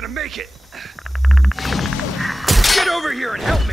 gonna make it. Get over here and help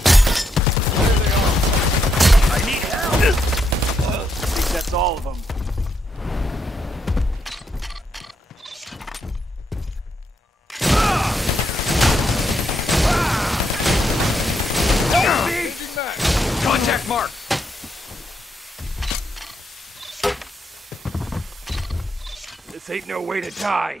ain't no way to die.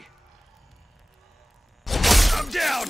I'm down!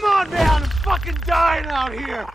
Come on, man! I'm fucking dying out here!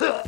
Ugh.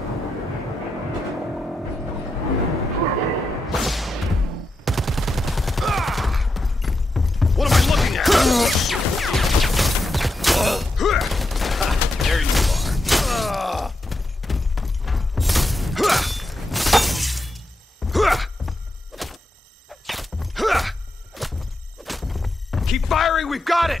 Harry, we've got it!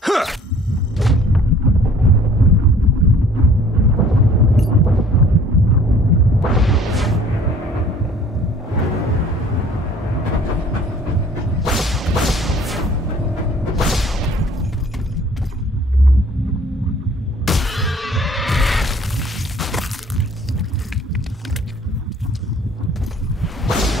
Huh!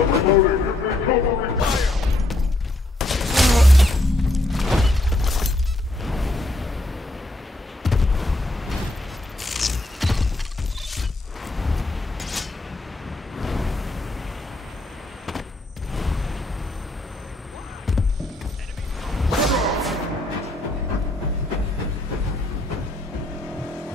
Reloading! Recovery! Fire!